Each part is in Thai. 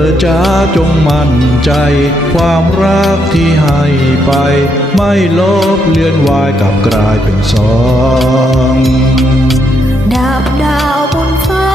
อจ้าจงมั่นใจ ความรักที่ให้ไป ไม่ลบเลือนวายกลับกลายเป็นสองดาบดาวบนฟ้า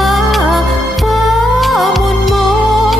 ฟ้ามนมอง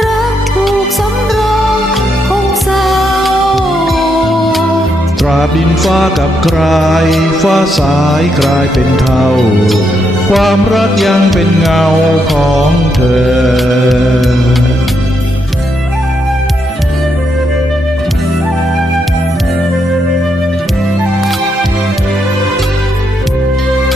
รักถูกสำรองคงเศร้าตราบดินฟ้ากับกลายฟ้าสายกลายเป็นเทาความรักยังเป็นเงาของเธอ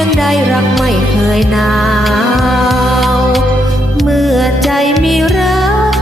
ยงใดรักไม่เคยหนาว เมื่อใจมีรัก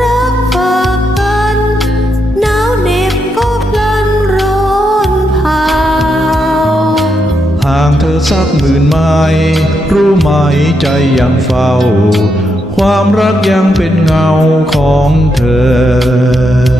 รักฝากกันหนาวเหน็บก็พลันร้อนเผาห่างเธอสักหมื่นไม้รู้ไหมใจยังเฝ้า ความรักยังเป็นเงาของเธอ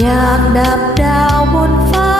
อยากดับดาวบนฟ้า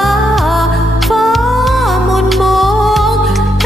ฟ้ามนมอง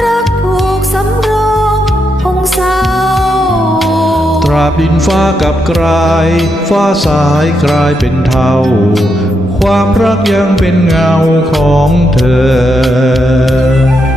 รักถูกสำรองคงเศร้าตราบดินฟ้ากับกลาย ฟ้าสายกลายเป็นเทาความรักยังเป็นเงาของเธอ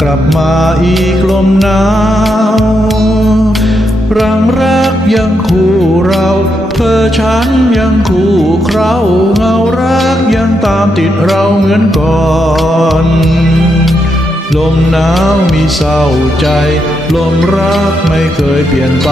กลับมาอีกลมหนาวรังรักยังคู่เรา เธอฉันยังคู่เคราเงารักยังตามติดเราเหมือนก่อนลมหนาวมีเศร้าใจ ลมรักไม่เคยเปลี่ยนไป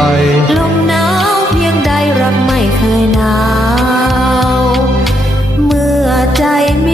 ลมหนาวเพียงใดรักไม่เคยหนาว เมื่อใจมี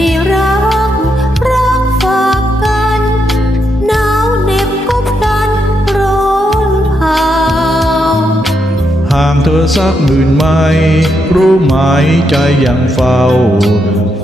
เธอสักหมื่นไมล์รู้ไหมใจยังเฝ้า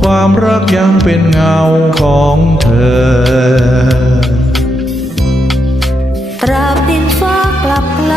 ความรักยังเป็นเงาของเธอ ตราบดินฟ้ากลับล